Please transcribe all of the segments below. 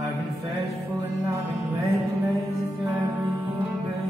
I've been faithful and I've been lazy to every human.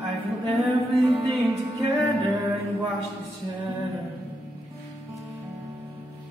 I put everything together and wash the shadow.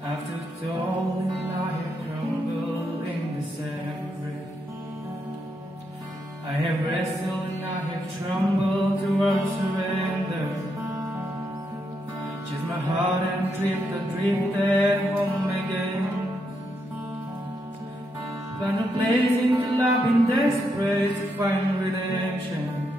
After it all, I have crumbled in the sand. I have wrestled and I have trembled towards surrender. Just my heart and drifted, drifted home again. Found a place in the I've been desperate to find redemption.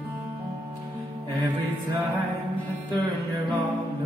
Every time I turn around,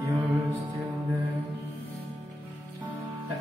you're still there.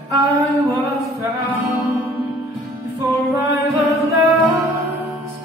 I was found before I was lost.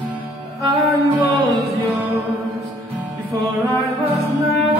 I was yours before I was now.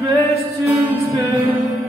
Grace to spare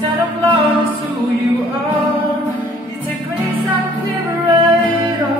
Kind of love who you are. It's a grace I'm liberator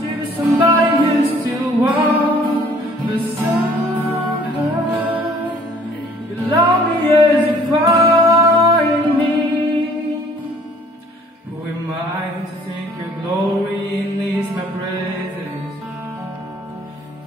to somebody who still want. But somehow, you love me as you find me. Who am I to think your glory needs my praises?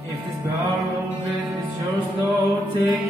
If this barrel of it is yours, Lord, take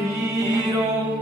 it all.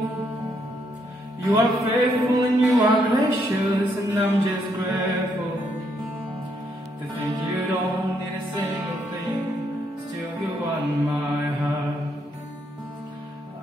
You are faithful and you are gracious, and I'm just grateful to think you don't need a single thing. Still, you want my heart.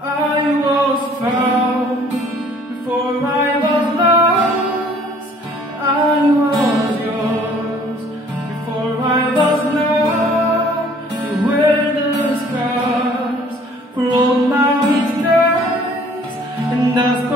I was found before I was lost. I was yours before I was loved. You wear the scars for all my mistakes, and that's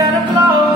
this kind